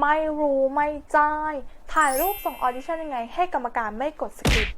ไม่รู้ไม่จ้าย ถ่ายรูปส่งออดิชั่นยังไง ให้กรรมการไม่กดสกิป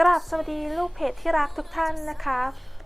กราบสวัสดีลูกเพจที่รักทุกท่านนะคะ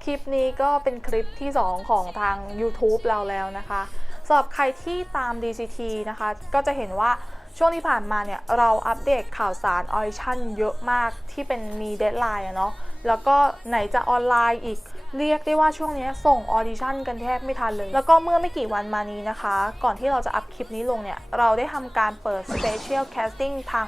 คลิปนี้ก็เป็นคลิปที่ 2 ของทาง YouTube เราแล้วนะคะสำหรับใครที่ตาม DCT นะคะ ก็จะเห็นว่า ช่วงที่ผ่านมาเนี่ยเราอัปเดตข่าวสารออ i ชั่นเยอะมากที่เป็นมีเด d ไลน์อะเนาะแล้วก็ไหนจะออนไลน์อีกเรียกได้ว่าช่วงนี้ส่งออดิชั่นกันแทบไม่ทันเลย แล้วก็เมื่อไม่กี่วันมานี้นะคะ ก่อนที่เราจะอัพคลิปนี้ลงเนี่ย เราได้ทำการเปิด Special Casting ทาง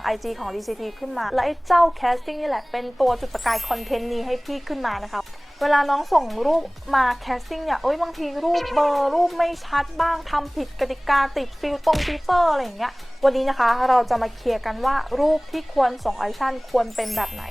IG ของ DCT ขึ้นมา และไอ้เจ้า Casting นี่แหละเป็นตัวจุดประกายคอนเทนต์นี้ให้พี่ขึ้นมานะคะ เวลาน้องส่งรูปมาแคสติ้งเนี่ยเอ้ยบางทีรูปเบอร์รูปไม่ชัดบ้างทำผิดกติกาติดฟิลตรงฟิลเตอร์อะไรอย่างเงี้ยวันนี้นะคะเราจะมาเคลียร์กันว่ารูปที่ควรส่งออดิชั่นควรเป็นแบบไหน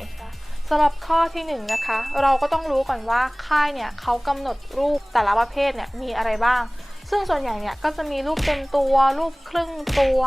สำหรับข้อที่1นงนะคะ เราก็ต้องรู้ก่อนว่าค่ายเนี่ยเขากำหนดรูปแต่ละประเภทเนี่ยมีอะไรบ้าง ซึ่งส่วนใหญ่เนี่ยก็จะมีรูปเต็มตัว รูปครึ่งตัว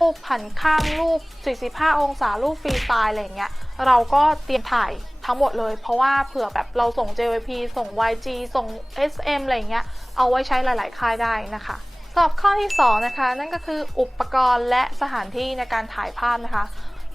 รูปผันข้างรูป 45 องศารูปฟรีสไตล์อะไรอย่างเงี้ยเราก็เตรียมถ่าย ทั้งหมดเลย เพราะว่าเผื่อแบบเราส่ง JYP ส่ง YG ส่ง SM อะไรเงี้ย เอาไว้ใช้หลาย ๆ ค่ายได้นะคะสำหรับข้อที่ 2 นะคะ นั่นก็คืออุปกรณ์และสถานที่ในการถ่ายภาพนะคะ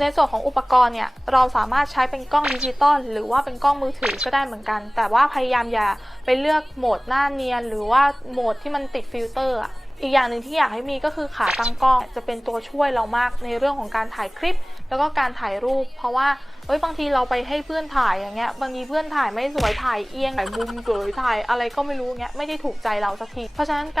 ในส่วนของอุปกรณ์เนี่ยเราสามารถใช้เป็นกล้องดิจิตอลหรือว่าเป็นกล้องมือถือก็ได้เหมือนกัน แต่ว่าพยายามอย่าไปเลือกโหมดหน้าเนียน หรือว่าโหมดที่มันติดฟิลเตอร์อะอีกอย่างหนึ่งที่อยากให้มีก็คือขาตั้งกล้องจะเป็นตัวช่วยเรามากในเรื่องของการถ่ายคลิป แล้วก็การถ่ายรูป เพราะว่า เอ้ยบางทีเราไปให้เพื่อนถ่ายอย่างเงี้ยบางทีเพื่อนถ่ายไม่สวยถ่ายเอียงถ่ายมุมเกยถ่ายอะไรก็ไม่รู้เงี้ยไม่ได้ถูกใจเราสักทีเพราะฉะนั้นก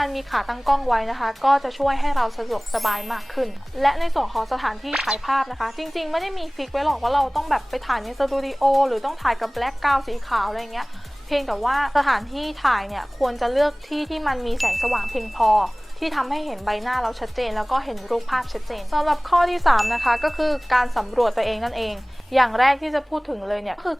ารมีขาตั้งกล้องไว้นะคะ ก็จะช่วยให้เราสะดวกสบายมากขึ้น และในส่วนของสถานที่ถ่ายภาพนะคะ จริง ๆ ไม่ได้มีฟิกไว้หรอกว่าเราต้องแบบไปถ่ายในสตูดิโอหรือต้องถ่ายกับแบล็กกราวสีขาวอะไรเงี้ยเพียงแต่ว่าสถานที่ถ่ายเนี่ยควรจะเลือกที่ที่มันมีแสงสว่างเพียงพอ ที่ทำให้เห็นใบหน้าเราชัดเจน แล้วก็เห็นรูปภาพชัดเจนสำหรับข้อที่ 3 นะคะ ก็คือการสำรวจตัวเองนั่นเอง อย่างแรกที่จะพูดถึงเลยเนี่ยก็คือ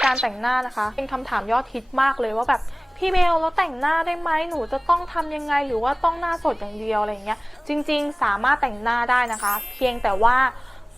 การแต่งหน้านะคะ เป็นคำถามยอดฮิตมากเลยว่าแบบพี่เบลเราแต่งหน้าได้ไหมหนูจะต้องทำยังไงหรือว่าต้องหน้าสดอย่างเดียวอะไรเงี้ยจริง ๆ สามารถแต่งหน้าได้นะคะ เพียงแต่ว่า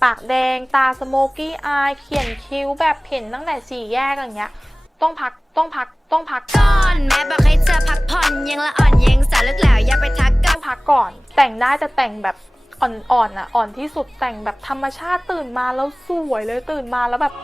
ปากแดงตาสโมกี้อายเขียนคิ้วแบบเห็นตั้งแต่สี่แยกอะไรเงี้ย ต้องพักต้องพักต้องพักก่อนแม่บอกให้เธอพักผ่อนยังละอ่อนยังสาวลึกแล้วอย่าไปทักกัต้นองพักก่อน แต่งได้แต่แต่งแบบอ่อนๆอะอ่อนที่สุดแต่งแบบธรรมชาติตื่นมาแล้วสวยเลยตื่นมาแล้วแบบ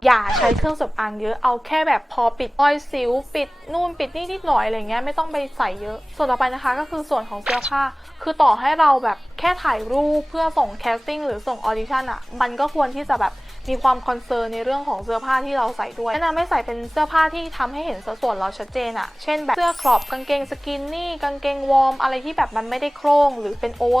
อย่าใช้เครื่องสำอางเยอะเอาแค่แบบพอปิดรอยสิว ปิดนู่นปิดนี่นิดหน่อยอะไรเงี้ยไม่ต้องไปใส่เยอะ ส่วนต่อไปนะคะก็คือส่วนของเสื้อผ้า คือต่อให้เราแบบ แค่ถ่ายรูปเพื่อส่งแคสติ้งหรือส่งออดิชั่นอะมันก็ควรที่จะแบบมีความคอนเซิร์นในเรื่องของเสื้อผ้าที่เราใส่ด้วยแนะนำให้ใส่เป็นเสื้อผ้าที่ทำให้เห็นสัดส่วนเราชัดเจนอะเช่นแบบเสื้อครอบกางเกงสกินนี่กางเกงวอร์มอะไรที่แบบมันไม่ได้โครงหรือเป็นโอเวอ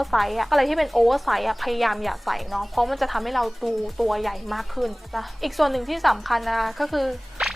ร์ไซส์อะอะไรที่เป็นโอเวอร์ไซส์อะพยายามอย่าใส่เนาะเพราะมันจะทำให้เราดูตัวใหญ่มากขึ้นนะอีกส่วนหนึ่งที่สำคัญนะคะก็คือ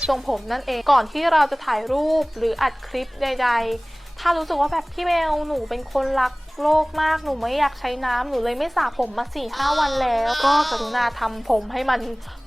ทรงผมนั่นเองก่อนที่เราจะถ่ายรูปหรืออัดคลิปใด ๆ ถ้ารู้สึกว่าแบบพี่เบลหนูเป็นคนรัก โลกมากหนูไม่อยากใช้น้ำหนูเลยไม่สระผมมา4ี่ห้าวันแล้ว ก็กรุณาทำผมให้มัน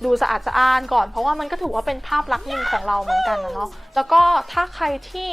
ดูสะอาดสะอ้านก่อน เพราะว่ามันก็ถือว่าเป็นภาพลักษณ์หนึ่งของเราเหมือนกันนะเนาะแล้วก็ถ้าใครที่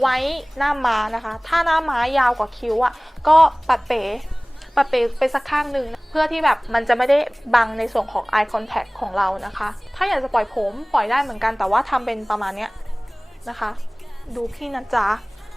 ไว้หน้าม้านะคะ ถ้าหน้าม้ายาวกว่าคิ้วอะ่ะก็ปัดเป๋ปัดเป๋ไปสักข้างหนึ่งเพื่อที่แบบมันจะไม่ได้บังในส่วนของ eye contact ของเรานะคะ ถ้าอยากจะปล่อยผมปล่อยได้เหมือนกันแต่ว่าทำเป็นประมาณเนี้ยนะคะ ดูพี่นะจ๊ะ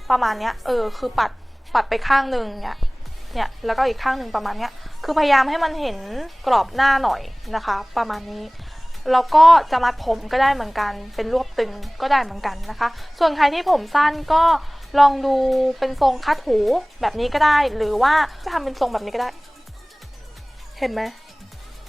ประมาณเนี้ยเออคือปัด ปัดไปข้างหนึ่งเนี่ยเนี่ยแล้วก็อีกข้างหนึ่งประมาณเนี้ยคือพยายามให้มันเห็นกรอบหน้าหน่อยนะคะ ประมาณนี้แล้วก็จะมัดผมก็ได้เหมือนกัน เป็นรวบตึงก็ได้เหมือนกันนะคะ ส่วนใครที่ผมสั้นก็ลองดูเป็นทรงคัดหูแบบนี้ก็ได้ หรือว่าจะทำเป็นทรงแบบนี้ก็ได้ เห็นไหม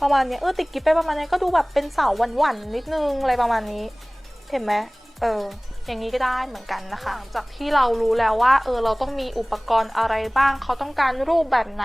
ประมาณเนี้ยเออติดกิ๊บไปประมาณเนี้ยก็ดูแบบเป็นเสาวหวานๆนิดนึงอะไรประมาณนี้ เห็นไหมเออ อย่างนี้ก็ได้เหมือนกันนะคะหลังจากที่เรารู้แล้วว่าเออเราต้องมีอุปกรณ์อะไรบ้าง เขาต้องการรูปแบบไหน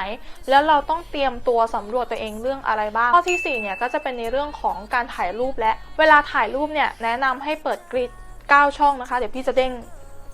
แล้วเราต้องเตรียมตัวสำรวจตัวเองเรื่องอะไรบ้างข้อที่4เนี่ยก็จะเป็นในเรื่องของการถ่ายรูปและเวลาถ่ายรูปเนี่ยแนะนำให้เปิดกริด9ช่องนะคะ เดี๋ยวพี่จะเด้ง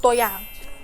ตัวอย่าง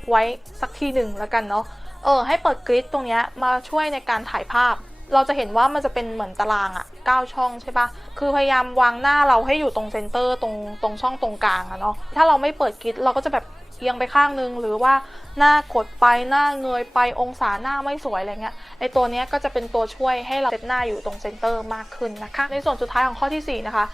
ไว้สักทีหนึ่งแล้วกันเนาะเออให้เปิดกริดตรงเนี้ยมาช่วยในการถ่ายภาพ เราจะเห็นว่ามันจะเป็นเหมือนตารางอะ9ช่องใช่ปะคือพยายามวางหน้าเราให้อยู่ตรงเซนเตอร์ตรงตรงช่องตรงกลางอะเนาะ ถ้าเราไม่เปิดกิดเราก็จะแบบเอียงไปข้างนึงหรือว่าหน้ากดไปหน้าเงยไปองศาหน้าไม่สวยอะไรเงี้ยไอตัวเนี้ยก็จะเป็นตัวช่วยให้เราเซตหน้าอยู่ตรงเซนเตอร์มากขึ้นนะคะ ในส่วนสุดท้ายของข้อที่ 4 นะคะ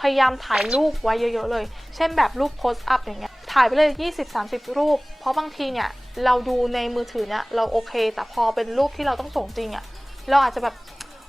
พยายามถ่ายรูปไว้เยอะๆเลย เช่นแบบรูปโพสอัพอย่างเงี้ยถ่ายไปเลย 20-30 รูป เพราะบางทีเนี่ยเราดูในมือถือเนี่ยเราโอเค แต่พอเป็นรูปที่เราต้องส่งจริงอะ เราอาจจะแบบ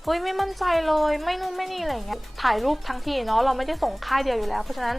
เฮ้ยไม่มั่นใจเลยไม่นู่นไม่นี่อะไรเงี้ยถ่ายรูปทั้งทีเนาะเราไม่ได้ส่งค่ายเดียวอยู่แล้ว เพราะฉะนั้น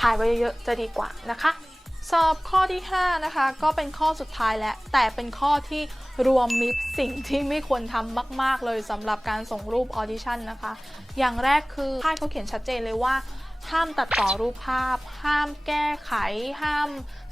ถ่ายไว้เยอะๆจะดีกว่านะคะสอบข้อที่ 5 นะคะ ก็เป็นข้อสุดท้ายแล้วแต่เป็นข้อที่รวมมิตสิ่งที่ไม่ควรทำมาก ๆ เลยสำหรับการส่งรูปออดิชั่นนะคะ อย่างแรกคือค่ายเขาเขียนชัดเจนเลยว่า ห้ามตัดต่อรูปภาพ ห้ามแก้ไข ห้าม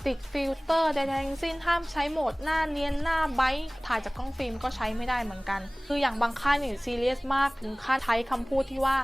ติดฟิลเตอร์ใดๆทั้งสิ้น ห้ามใช้โหมดหน้าเนียนหน้าไบต์ถ่ายจากกล้องฟิล์มก็ใช้ไม่ได้เหมือนกัน คืออย่างบางค่ายเนี่ยซีเรียสมากถึงค่าใช้คำพูดที่ว่า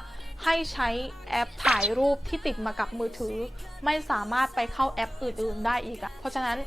ให้ใช้แอปถ่ายรูปที่ติดมากับมือถือ ไม่สามารถไปเข้าแอปอื่น ๆ ได้อีกอะเพราะฉะนั้น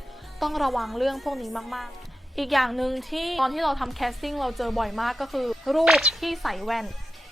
ต้องระวังเรื่องพวกนี้มากๆ อีกอย่างหนึ่งที่ตอนที่เราทำแคสติ้งเราเจอบ่อยมากก็คือ รูปที่ใส่แว่น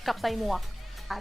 กับใส่หมวก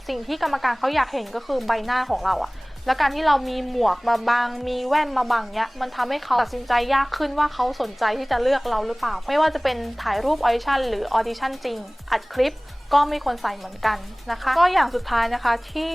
สิ่งที่กรรมการเขาอยากเห็นก็คือใบหน้าของเราอะแล้วการที่เรามีหมวกมาบังมีแว่นมาบังเนี้ย มันทำให้เขาตัดสินใจยากขึ้นว่าเขาสนใจที่จะเลือกเราหรือเปล่า ไม่ว่าจะเป็นถ่ายรูปออดิชั่นหรือออดิชั่นจริง อัดคลิปก็ไม่ควรใส่เหมือนกันนะคะ ก็อย่างสุดท้ายนะคะที่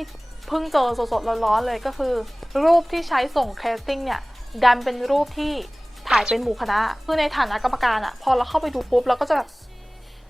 เพิ่งเจอสดๆร้อนๆเลยก็คือ รูปที่ใช้ส่งแคสติ้งเนี่ยดันเป็นรูปที่ถ่ายเป็นหมู่คณะคือในฐานะกรรมการอะพอเราเข้าไปดูปุ๊บเราก็จะแบบ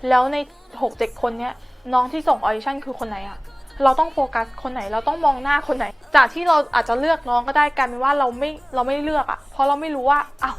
แล้วใน6กเจ็ดคนเนี้ยน้องที่ส่งออดิชั่นคือคนไหนอะ เราต้องโฟกัสคนไหน เราต้องมองหน้าคนไหน จากที่เราอาจจะเลือกน้องก็ได้กลายเป็นว่าเราไม่เราไม่เลือกอะเพราะเราไม่รู้ว่าอ้าว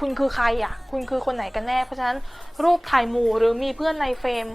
คุณคือใครอะคุณคือคนไหนกันแน่ เพราะฉะนั้นรูปถ่ายหมู่หรือมีเพื่อนในเฟรม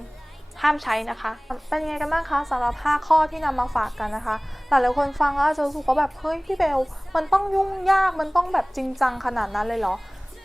ห้ามใช้นะคะ เป็นยังไงกันบ้างคะสำหรับ 5 ข้อที่นำมาฝากกันนะคะ หลายๆคนฟังแล้วอาจจะรู้สึกว่าแบบเฮ้ยพี่เบล มันต้องยุ่งยาก มันต้องแบบจริงจังขนาดนั้นเลยเหรอ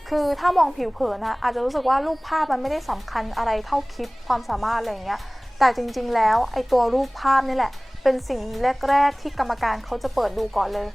คือถ้ามองผิวเผินนะอาจจะรู้สึกว่ารูปภาพมันไม่ได้สำคัญอะไรเท่าคลิปความสามารถอะไรอย่างเงี้ย แต่จริงๆ แล้วไอตัวรูปภาพนี่แหละ เป็นสิ่งแรก ๆ ที่กรรมการเขาจะเปิดดูก่อนเลย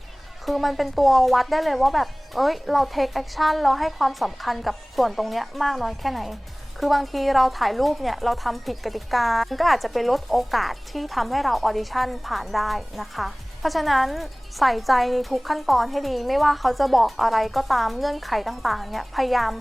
คือมันเป็นตัววัดได้เลยว่าแบบ เอ้ย เรา take action เราให้ความสำคัญกับส่วนตรงเนี้ยมากน้อยแค่ไหน คือบางทีเราถ่ายรูปเนี่ย เราทำผิดกติกา มันก็อาจจะไปลดโอกาสที่ทำให้เราออดิชั่นผ่านได้นะคะเพราะฉะนั้นใส่ใจในทุกขั้นตอนให้ดี ไม่ว่าเขาจะบอกอะไรก็ตามเงื่อนไขต่างๆเนี่ยพยายาม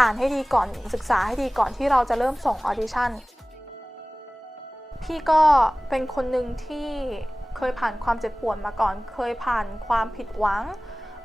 อ่านให้ดีก่อนศึกษาให้ดีก่อนที่เราจะเริ่มส่งออดิชั่น พี่ก็เป็นคนหนึ่งที่เคยผ่านความเจ็บปวดมาก่อน เคยผ่านความผิดหวัง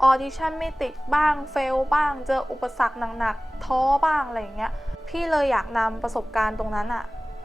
ออดิชั่นไม่ติดบ้าง เฟลบ้าง เจออุปสรรคหนักๆ ท้อบ้างอะไรอย่างเงี้ย พี่เลยอยากนำประสบการณ์ตรงนั้นอะ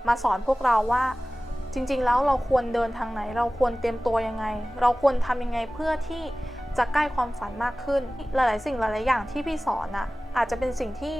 มาสอนพวกเราว่าจริงๆ แล้วเราควรเดินทางไหน เราควรเตรียมตัวยังไง เราควรทำยังไงเพื่อที่จะใกล้ความฝันมากขึ้น หลายๆ สิ่งหลายๆ อย่างที่พี่สอนอะอาจจะเป็นสิ่งที่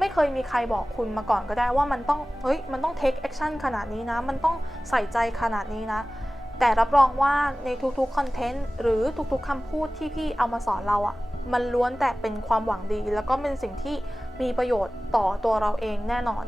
ไม่เคยมีใครบอกคุณมาก่อนก็ได้ว่ามันต้องเฮ้ยมันต้องเทคแอคชั่นขนาดนี้นะ มันต้องใส่ใจขนาดนี้นะ แต่รับรองว่าในทุกๆคอนเทนต์หรือทุกๆคำพูดที่พี่เอามาสอนเราอะมันล้วนแต่เป็นความหวังดี แล้วก็เป็นสิ่งที่มีประโยชน์ต่อตัวเราเองแน่นอน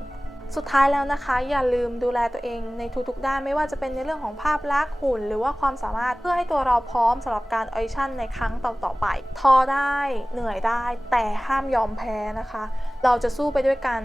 สุดท้ายแล้วนะคะ อย่าลืมดูแลตัวเองในทุกๆด้านไม่ว่าจะเป็นในเรื่องของภาพลักษณ์หุ่น หรือว่าความสามารถเพื่อให้ตัวเราพร้อมสำหรับการออดิชั่นในครั้งต่อๆไปท้อได้เหนื่อยได้ แต่ห้ามยอมแพ้นะคะ เราจะสู้ไปด้วยกัน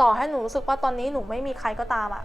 ต่อให้หนูรู้สึกว่าตอนนี้หนูไม่มีใครก็ตามอะ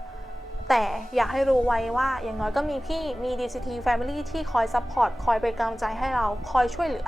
แต่อยากให้รู้ไว้ว่าอย่างน้อยก็มีพี่มี DCT Family ที่คอยซัพพอร์ตคอยเป็นกำลังใจให้เราคอยช่วยเหลือ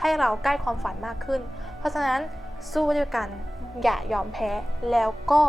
ให้เราใกล้ความฝันมากขึ้น เพราะฉะนั้นสู้ไปด้วยกันอย่ายอมแพ้แล้วก็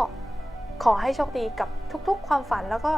ขอให้โชคดีกับทุกๆ ความฝันแล้วก็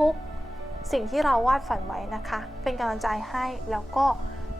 ทุกๆ สิ่งที่เราวาดฝันไว้นะคะ เป็นกำลังใจให้แล้วก็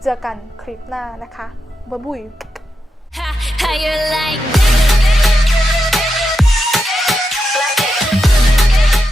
เจอกันคลิปหน้านะคะบ๊ายบุย How you like